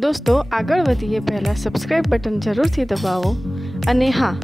દોસ્તો, આગળ વધીએ પહેલાં સબસ્ક્રાઈબ બટન જરૂરથી દબાવો અને હા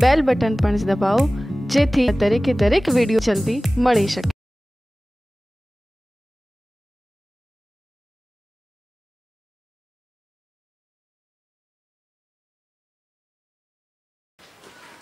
બેલ બટન પણ દબાવો, જેથી દરેકે દરેક વીડિયો જલ્દી મળી શકે.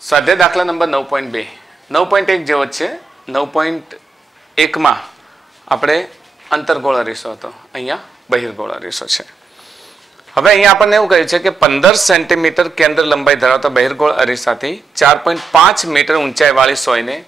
સ્વાધ્યાય દાખલા નંબર નવ પોઈન્ટ બે. નવ પોઈન્ટ એક જેવો જ છે. નવ પોઈન્ટ એકમાં આપણે અંતરગોળ અરીસો હતો. અહીંયા બહિર્ગોળ અરીસો છે. હવે અહીંયા આપણને એવું કહ્યું છે કે પંદર સેન્ટીમીટર કેન્દ્ર લંબાઈ ધરાવતા બહિર્ગોળ અરીસાથી ચાર પોઈન્ટ પાંચ મીટર ઊંચાઈવાળી સોયને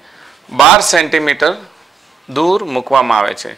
બાર સેન્ટીમીટર દૂર મૂકવામાં આવે છે.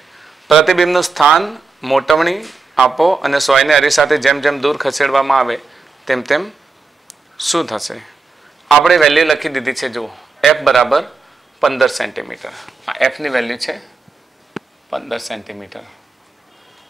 પ્રતિબિંબનું સ્થાન, મોટવણી આપો અને સોયને અરીસાથી જેમ જેમ દૂર ખસેડવામાં આવે, તેમ તેમ શું થશે? આપણે વેલ્યુ લખી દીધી છે, જુઓ. એફ બરાબર પંદર સેન્ટીમીટર. આ એફની વેલ્યુ છે પંદર સેન્ટીમીટર.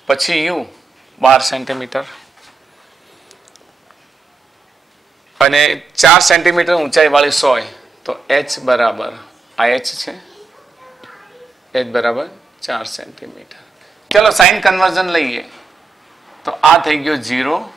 પછી યુ બાર સેન્ટીમીટર. અને ચાર સેન્ટીમીટર ઊંચાઈવાળી સોય, તો એચ બરાબર. આ એચ છે? એચ બરાબર ચાર સેન્ટીમીટર. ચલો સાઇન કન્વર્ઝન લઈએ. તો આ થઈ ગયો ઝીરો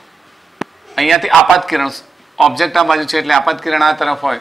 અહીંયાથી આપાત કિરણ ઓબ્જેક્ટ આ બાજુ છે એટલે આપાત કિરણ આ તરફ હોય.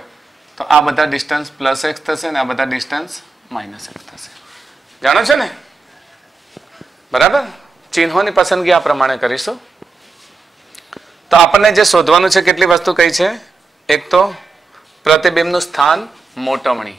તો આ બધા ડિસ્ટન્સ પ્લસ એક્સ થશે ને આ બધા ડિસ્ટન્સ માઇનસ એક્સ થશે. જાણો છો ને? બરાબર? ચિહ્નોની પસંદગી આ પ્રમાણે કરીશું. તો આપણને જે શોધવાનું છે, કેટલી વસ્તુ કઈ છે? એક તો પ્રતિબિંબનું સ્થાન મોટવણી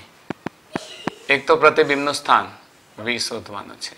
એક તો પ્રતિબિંબનું સ્થાન વી શોધવાનું છે.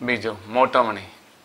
બીજું મોટવણી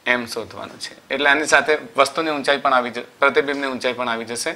એમ શોધવાનું છે. એટલે આની સાથે વસ્તુની ઊંચાઈ પણ આવી જશે પ્રતિબિંબની ઊંચાઈ પણ આવી જશે.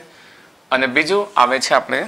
અને બીજું આવે છે આપણે,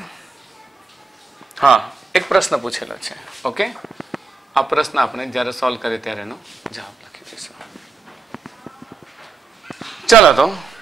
હા, એક પ્રશ્ન પૂછેલો છે. ઓકે? આ પ્રશ્ન આપણે જ્યારે સોલ્વ કરીએ ત્યારે એનો જવાબ લખી દઈશું. ચલો તો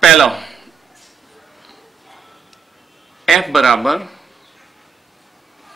પહેલો. એફ બરાબર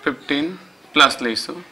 ફિફ્ટીન પ્લસ લઈશું.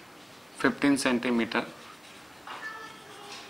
ફિફ્ટીન સેન્ટીમીટર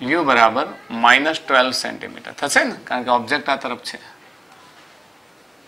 યુ બરાબર માઇનસ ટ્વેલ્વ સેન્ટીમીટર થશે ને? કારણ કે ઓબ્જેક્ટ આ તરફ છે.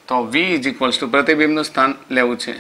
તો વી ઇઝ ઇક્વલ્સ ટુ પ્રતિબિંબનું સ્થાન લેવું છે.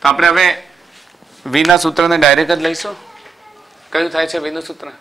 તો આપણે હવે વીના સૂત્રને ડાયરેક્ટ જ લઈશું. કયું થાય છે વીનું સૂત્ર?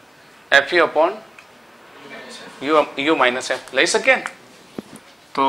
F U upon U U minus F લઈ શકીએ? ને તો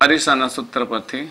અરીસાના સૂત્ર પરથી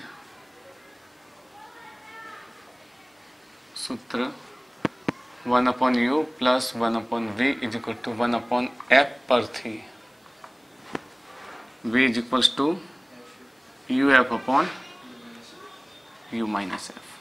સૂત્ર one upon U plus one upon V is equal to one upon F પરથી V is equals to U F upon U minus F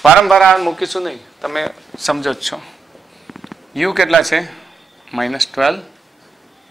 વારંવાર આ મૂકીશું નહીં તમે સમજો જ છો યુ કેટલા છે માઇનસ ટ્વેલ્વ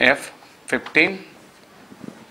એફ ફિફ્ટીન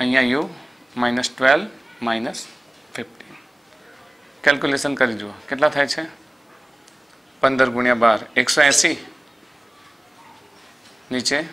અહીંયા U minus twelve minus fifteen calculation કરી જુઓ. કેટલા થાય છે? પંદર ગુણ્યા બાર. એકસો એંસી. નીચે?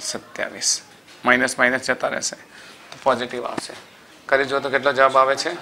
સત્યાવીસ. માઇનસ માઇનસ જતા રહેશે. તો પોઝિટિવ આવશે. કરી જુઓ તો કેટલો જવાબ આવે છે?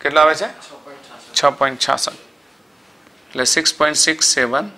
કેટલો આવે છે? છ પોઈન્ટ છાસઠ. એટલે six point six seven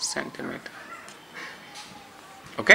centimetre okay?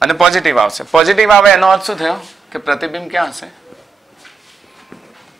અને પોઝિટિવ આવશે. પોઝિટિવ આવે એનો અર્થ શું થયો? કે પ્રતિબિંબ ક્યાં હશે?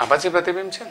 આભાસી પ્રતિબિંબ છે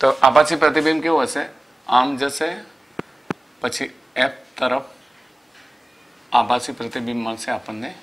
તો આભાસી પ્રતિબિંબ કેવું હશે? આમ જશે, પછી એફ તરફ આભાસી પ્રતિબિંબ મળશે આપણને,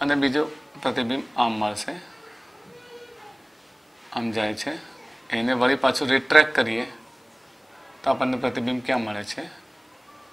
અને બીજું પ્રતિબિંબ આમ મળશે. આમ જાય છે. એને વળી પાછું રિટ્રેક કરીએ, તો આપણને પ્રતિબિંબ ક્યાં મળે છે?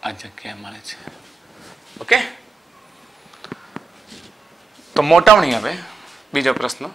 આ જગ્યાએ મળે છે. ઓકે? તો મોટવણી હવે બીજો પ્રશ્ન?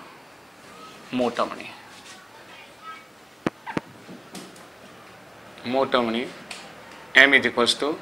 મોટવણી. મોટવણી M is equals to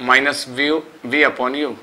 minus V V upon U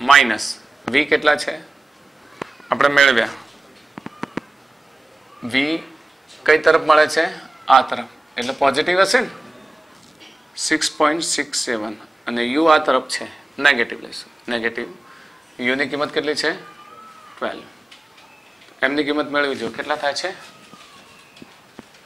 minus V કેટલા છે? આપણે મેળવ્યા. વી કઈ તરફ મળે છે? આ તરફ. એટલે પોઝિટિવ હશે ને? સિક્સ પોઈન્ટ સિક્સ સેવન અને યુ આ તરફ છે. નેગેટિવ લઈશું. નેગેટિવ યુની કિંમત કેટલી છે? ટ્વેલ્વ એમની કિંમત મેળવી જો. કેટલા થાય છે?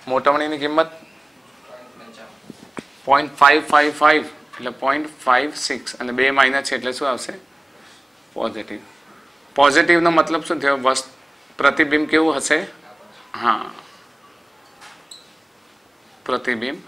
મોટવણીની કિંમત? પોઈન્ટ ફાઈવ ફાઈવ ફાઈવ એટલે પોઈન્ટ ફાઈવ સિક્સ અને બે માઇનસ છે એટલે શું આવશે? પોઝિટિવ પોઝિટિવનો મતલબ શું થયો? વસ્ત પ્રતિબિંબ કેવું હશે? હા. પ્રતિબિંબ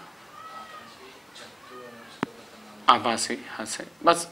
આભાસી હશે. બસ,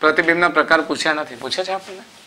પ્રતિબિંબના પ્રકાર પૂછ્યા નથી. પૂછે છે આપણને?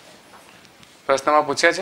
પ્રશ્નમાં પૂછ્યા છે?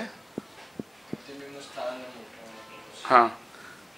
હા.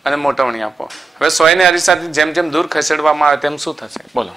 અને મોટવણી આપો. હવે સોયને અરીસાથી જેમ જેમ દૂર ખસેડવામાં આવે તેમ શું થશે? બોલો.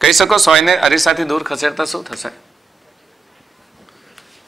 કહી શકો સોયને અરીસાથી દૂર ખસેડતા શું થશે?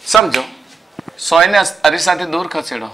સમજો. સોયને અરીસાથી દૂર ખસેડો.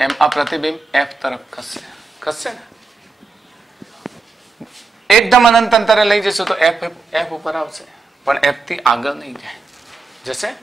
એમ આ પ્રતિબિંબ એફ તરફ ખસશે ખસશે ને? એકદમ અનંત અંતરે લઈ જશો તો એફ એફ ઉપર આવશે. પણ એફથી આગળ નહીં જાય. જશે?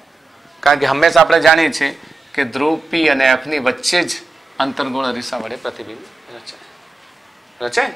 કારણ કે હંમેશા આપણે જાણીએ છીએ કે ધ્રુવ અને એફની વચ્ચે જ અંતર્ગુણ અરીસા વડે પ્રતિબિંબ રચાય. રચાય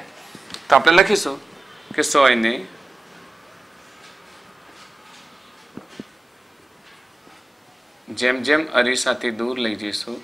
તો આપણે લખીશું કે સોયને જેમ જેમ અરીસાથી દૂર લઈ જઈશું,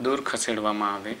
દૂર ખસેડવામાં આવે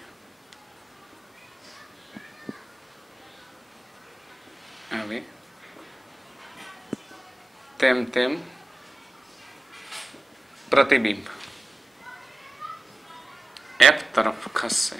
તેમ તેમ પ્રતિબિંબ એફ તરફ ખસશે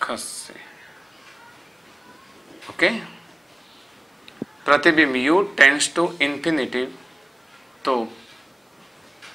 ખસશે ઓકે પ્રતિબિંબ યુ ટેન્સ ટુ ઇન્ફિનિટી તો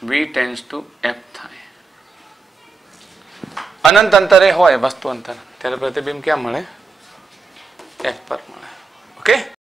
વી ટેન્સ ટુ એફ થાય અનંત અંતરે હોય વસ્તુ અંતર ત્યારે પ્રતિબિંબ ક્યાં મળે એફ પર મળે ઓકે